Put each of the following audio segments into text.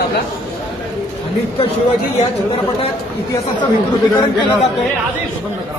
होता आपला आणि इतकं शिवाजी या चित्रपटात इतिहासाचं विकृतीकरण केलं जातंय.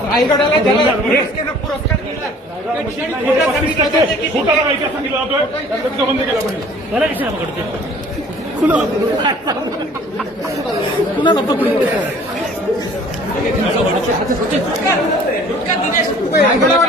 रायगडाला ज्याला पुरस्कार दिला. त्या ठिकाणी खोटं सांगितलं की खोटाला जातोय. बंद केलं पाहिजे.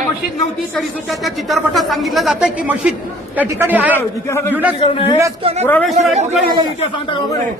मशीद नव्हती तरी सुद्धा त्या चित्रपटात सांगितलं जातंय की मशीद त्या ठिकाणी आहे. इतिहासाचं विकृतीकरण.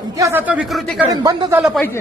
इतिहासाचं बंद झालं पाहिजे.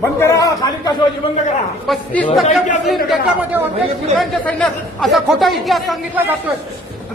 बंद करा. खालीद का शिवाजी बंद करा. पस्तीस टक्के मुस्लिम त्याच्यामध्ये होते. शिवरायांच्या सैन्यात असा खोटा इतिहास सांगितला जातोय.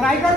रायगड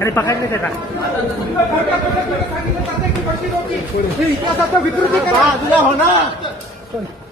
अरे पकडले त्याचा खरं पद्धतीने सांगितलं जातंय की मशीद होती. हे इतिहासाचं विकृतीकरण होणार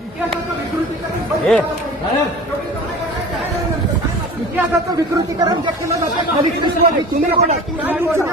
इतिहासाचं विकृतीकरण इतिहासाचं विकृतीकरण जे केलं जातं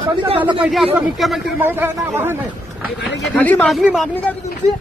बंद झालं पाहिजे असं मुख्यमंत्री महोदयांना आवाहन आहे. खाली मागणी मागणी काय तुमची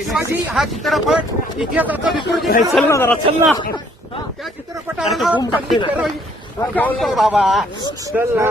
शिवाजी हा चित्रपट इतिहासाचं विकृतीकरण चल ना चल ना. त्या चित्रपटाला. बाबा. चल ना.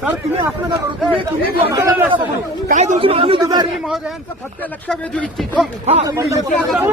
सर तुम्ही असं नका करू. तुम्ही तुम्ही. काय तुमची मागणी सर महोदयांचं फक्त लक्ष वेधू इच्छितो. इतिहासाचं